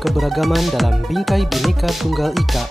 Keberagaman dalam bingkai Bhinneka Tunggal Ika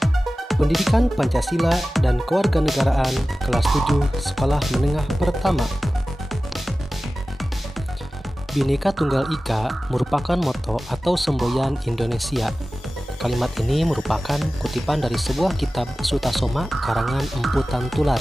Pendidikan Pancasila dan Kewarganegaraan kelas 7 Sekolah Menengah Pertama Bhinneka Tunggal Ika merupakan moto atau semboyan Indonesia. Kalimat ini merupakan kutipan dari sebuah kitab Sutasoma karangan Empu Tantular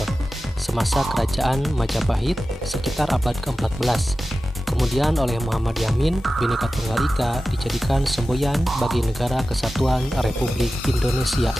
semasa kerajaan Majapahit sekitar abad ke-14. Kemudian oleh Muhammad Yamin, Bhinneka Tunggal Ika dijadikan semboyan bagi negara kesatuan Republik Indonesia.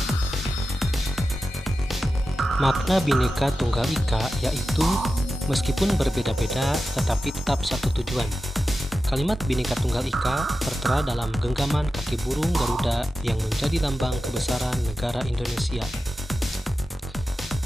Makna Bhinneka Tunggal Ika yaitu meskipun berbeda-beda tetapi tetap satu tujuan. Kalimat Bhinneka Tunggal Ika tertera dalam genggaman kaki burung Garuda yang menjadi lambang kebesaran negara Indonesia.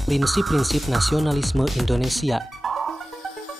Prinsip-prinsip nasionalisme Indonesia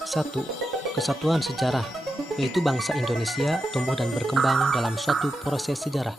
1. Kesatuan sejarah yaitu bangsa Indonesia tumbuh dan berkembang dalam suatu proses sejarah.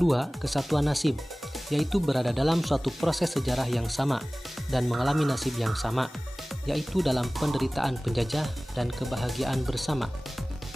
2. Kesatuan nasib yaitu berada dalam suatu proses sejarah yang sama dan mengalami nasib yang sama, yaitu dalam penderitaan penjajah dan kebahagiaan bersama.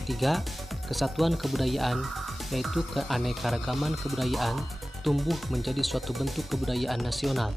3. Kesatuan kebudayaan yaitu keanekaragaman kebudayaan tumbuh menjadi suatu bentuk kebudayaan nasional.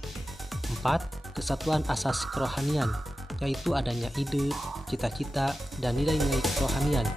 4. Kesatuan asas kerohanian yaitu adanya ide, cita-cita, dan nilai-nilai kerohanian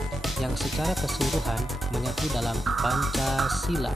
yang secara keseluruhan menyatu dalam Pancasila.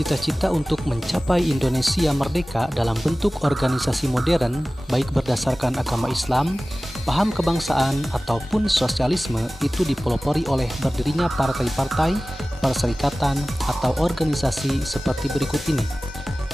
Cita-cita untuk mencapai Indonesia merdeka dalam bentuk organisasi modern, baik berdasarkan agama Islam, paham kebangsaan, ataupun sosialisme itu dipelopori oleh berdirinya partai-partai, perserikatan, atau organisasi seperti berikut ini.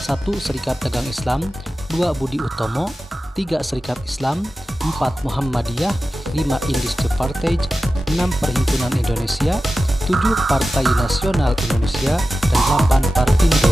1. Serikat Dagang Islam 2. Budi Utomo 3. Serikat Islam 4. Muhammadiyah 5. Industri Partage 6. Perhimpunan Indonesia 7 Partai Nasional Indonesia, dan 8 Partindo.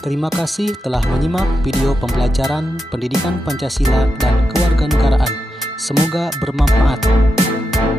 Terima kasih telah menyimak video pembelajaran pendidikan Pancasila dan kewarganegaraan. Semoga bermanfaat.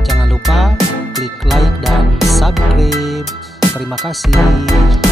Jangan lupa Terima kasih.